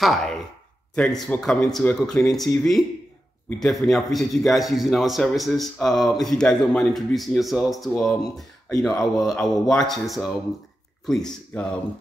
Hi, thanks for coming to Eco Cleaning TV. We definitely appreciate you guys using our services. Um, if you guys don't mind introducing yourselves to um, you know our our watches, um, please. Um,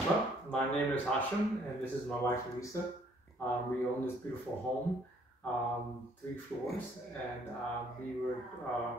well, my name is Hashim, and this is my wife Elisa. Um, we own this beautiful home, um, three floors, and um, we were uh,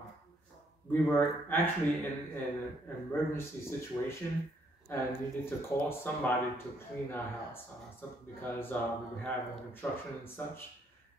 we were actually in, in an emergency situation and needed to call somebody to clean our house, uh, simply because uh, we were having construction and such,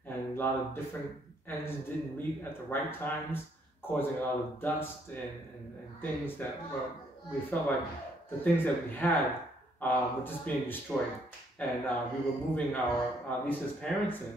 and a lot of different ends didn't meet at the right times, causing a lot of dust and, and, and things that were, we felt like the things that we had uh, were just being destroyed. And uh, we were moving our Lisa's parents in,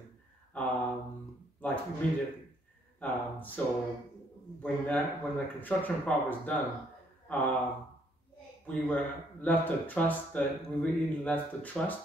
um, like immediately. Um, so when that when the construction part was done, um, we were left to trust that we were either left to trust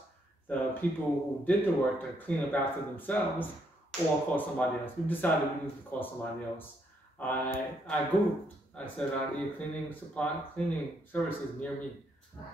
the people who did the work to clean up after themselves or call somebody else. We decided we needed to call somebody else. I I googled. I said I need cleaning supply cleaning services near me.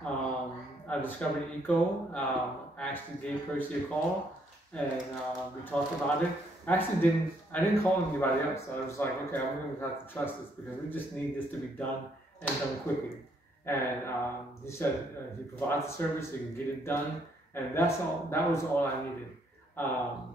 Um, I discovered Eco. Um, I actually gave Percy a call and uh, we talked about it. I actually didn't I didn't call anybody else. I was like, okay, I'm gonna have to trust this because we just need this to be done and done quickly. And um, he said uh, he provides the service, he can get it done, and that's all. That was all I needed. Um,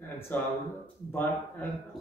and so, but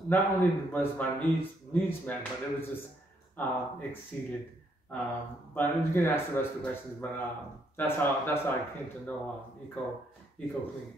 not only was my needs needs met, but it was just uh, exceeded. Um, but you can ask the rest of the questions. But um, that's how that's how I came to know um, Eco Eco Clean.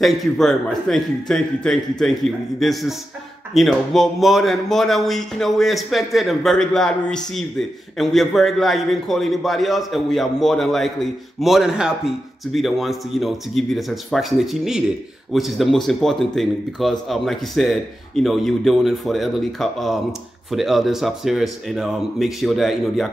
Thank you very much. Thank you, thank you, thank you, thank you. This is, you know, more, more than more than we, you know, we expected. I'm very glad we received it, and we are very glad you didn't call anybody else. And we are more than likely, more than happy to be the ones to, you know, to give you the satisfaction that you needed, which is the most important thing. Because, um, like you said, you know, you were doing it for the elderly, um, for the elders upstairs, and um, make sure that you know they are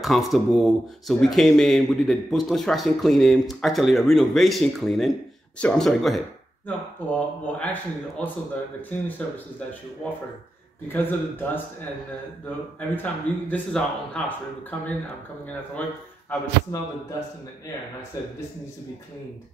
comfortable. So yeah. we came in, we did a post construction cleaning, actually a renovation cleaning. So I'm sorry, go ahead. No, well, well, actually, also the, the cleaning services that you offered, because of the dust and the, the every time we, this is our own house, we would come in, I'm coming in after work, I would smell the dust in the air, and I said, this needs to be cleaned.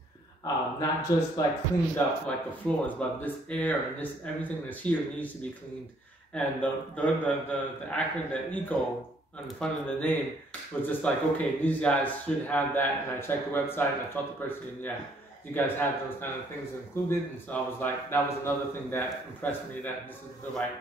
Um, not just like cleaned up like the floors, but this air and this everything that's here needs to be cleaned. And the the the the, the acronym, the eco on the front of the name was just like, okay, these guys should have that. And I checked the website and I talked the person, yeah, you guys had those kind of things included. And so I was like, that was another thing that impressed me that this is the right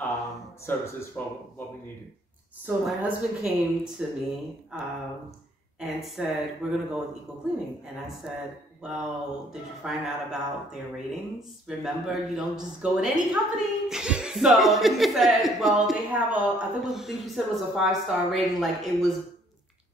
um, services for what we needed. So my husband came to me um, and said, we're going to go with Eco Cleaning. And I said, well, did you find out about their ratings? Remember, you don't just go with any company. so he said, well, they have a, I think, I think you said it was a five star rating. Like it was,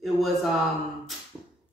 it was, um,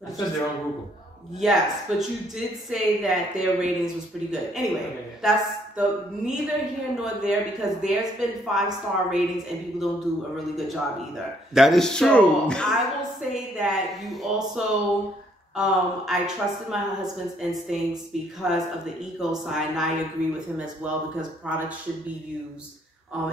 it they're on Google. Yes, but you did say that their ratings was pretty good. Anyway, that's the neither here nor there because there's been five star ratings and people don't do a really good job either. That is true. So I will say that you also um, I trusted my husband's instincts because of the eco side, and I agree with him as well because products should be used um,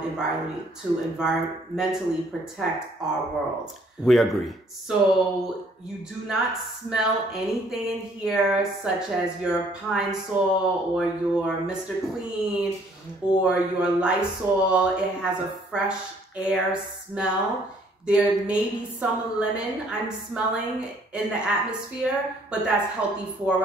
environment to environmentally protect our world. We agree. So you do not smell anything in here, such as your Pine-Sol or your Mr. Clean or your Lysol. It has a fresh air smell. There may be some lemon I'm smelling in the atmosphere, but that's healthy for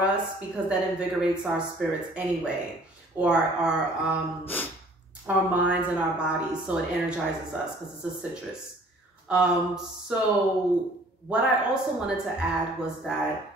us because that invigorates our spirits anyway, or our um, our minds and our bodies. So it energizes us because it's a citrus. Um, so what I also wanted to add was that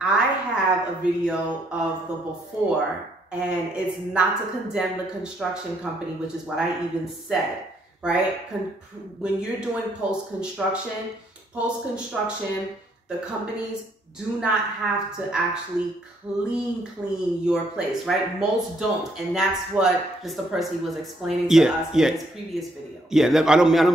I have a video of the before and it's not to condemn the construction company, which is what I even said, right? Con when you're doing post-construction, post-construction, the companies do not have to actually clean clean your place, right? Most don't, and that's what Mr. Percy was explaining to yeah, us yeah. in his previous video. Yeah, I don't mean I don't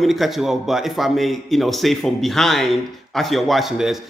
mean to cut you off, but if I may, you know, say from behind as you're watching this,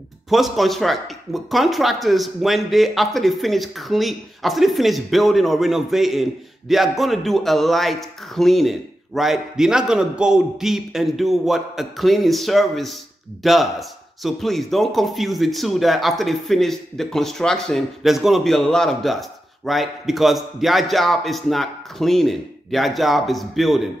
post contract contractors when they after they finish clean after they finish building or renovating, they are going to do a light cleaning, right? They're not going to go deep and do what a cleaning service does So please don't confuse the two that after they finish the construction, there's going to be a lot of dust, right? Because their job is not cleaning. Their job is building.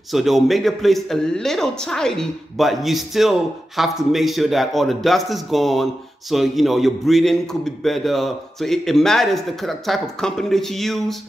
So they'll make the place a little tidy, but you still have to make sure that all the dust is gone. So, you know, your breathing could be better. So it, it matters the type of company that you use.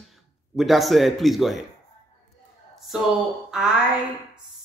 With that said, please go ahead. So I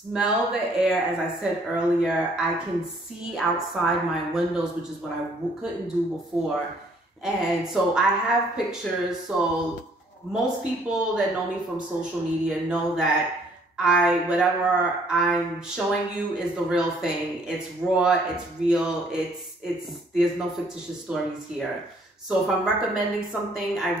smell the air, as I said earlier. I can see outside my windows, which is what I couldn't do before. And so I have pictures. So most people that know me from social media know that I, whatever I'm showing you is the real thing. It's raw, it's real, it's, it's, there's no fictitious stories here. So if I'm recommending something, I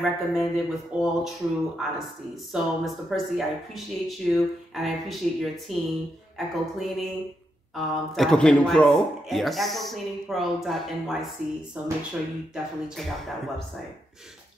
recommend it with all true honesty. So Mr. Percy, I appreciate you and I appreciate your team, Eco Cleaning. Um, Eco Cleaning Pro, yes. EcoCleaningPro.nyc. So make sure you definitely check out that website.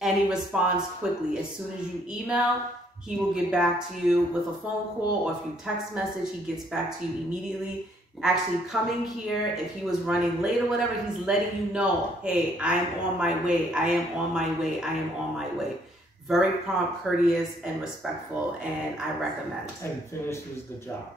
And he responds quickly. As soon as you email, he will get back to you with a phone call or if you text message, he gets back to you immediately actually coming here, if he was running late or whatever, he's letting you know, hey, I am on my way. I am on my way. I am on my way. Very prompt, courteous, and respectful, and I recommend. And finishes the job.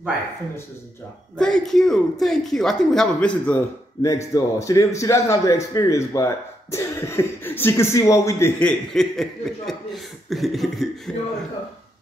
Right. Finishes the job. Right. Thank you. Thank you. I think we have a visitor next door. She didn't she doesn't have the experience, but she can see what we did.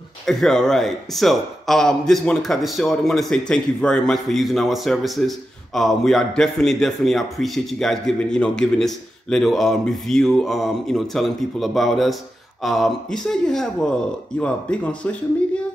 All right. So, um, just want to cut this short. I want to say thank you very much for using our services. Um, we are definitely, definitely I appreciate you guys giving, you know, giving this little um, review, um, you know, telling people about us. Um, you said you have a, you are big on social media?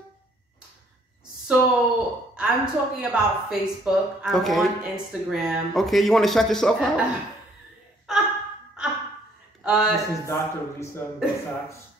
So I'm talking about Facebook. I'm okay. on Instagram. Okay, you want to shut yourself out? uh, this is Dr. Lisa Sachs urban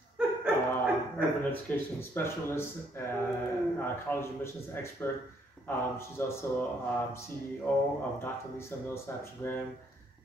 education specialist, and uh, college admissions expert. Um, she's also um, CEO of Dr. Lisa Millsaps Graham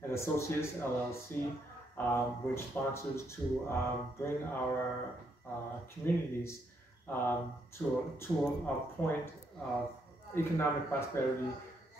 and Associates LLC, um, which sponsors to um, bring our uh, communities um, to, to a point of economic prosperity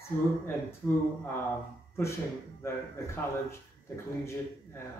through and through um, pushing the, the college, the collegiate, and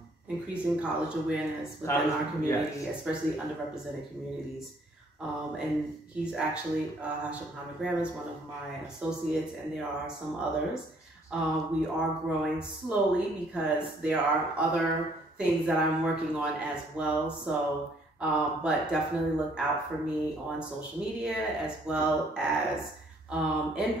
increasing college awareness within college, our community, yes. especially underrepresented communities. Um, and he's actually, uh, Hashim Hamid Graham is one of my associates, and there are some others. Uh, we are growing slowly because there are other things that I'm working on as well. So, um, but definitely look out for me on social media as well as um, in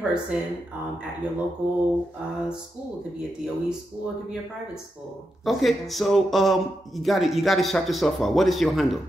person um, at your local uh, school. It could be a DOE school, it could be a private school. Okay, so um, you got to you got to shout yourself out. What is your handle?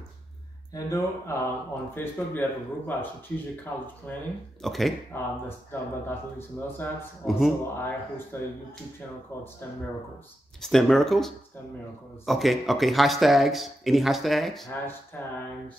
Handle uh, on Facebook. We have a group about strategic college planning. Okay. Um, that's done by Dr. Lisa Millsaps. Mm-hmm. Also, mm-hmm. I host a YouTube channel called STEM Miracles. STEM Miracles. STEM Miracles. Okay. Okay. Hashtags. Any hashtags? Hashtags.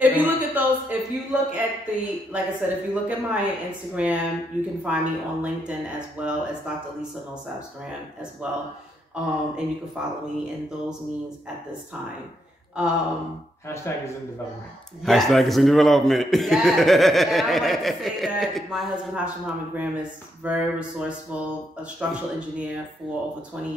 if you look at those, if you look at the, like I said, if you look at my Instagram, you can find me on LinkedIn as well as Dr. Lisa Millsaps Graham as well. Um, and you can follow me in those means at this time. Um, Hashtag is in development. Yes. Hashtag is in development. yes. And I like to say that my husband Hashim Hamid Graham is very resourceful, a structural engineer for over 20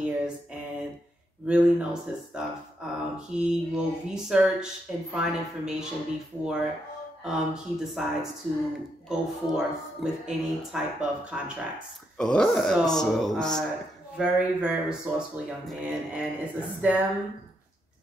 years, and really knows his stuff. Um, he will research and find information before um, he decides to go forth with any type of contracts. Oh, so, uh, very, very resourceful young man, and it's a STEM.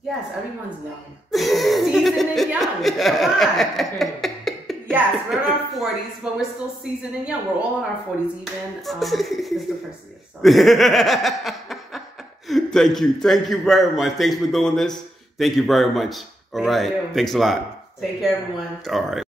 Yes, everyone's young, seasoned and young. Come on. Yes, we're in our forties, but we're still seasoned and young. We're all in our forties, even um, Mr. Percy. So. Thank you. Thank you very much. Thanks for doing this. Thank you very much. All Thank right. Thanks a lot. Take care, everyone. All right.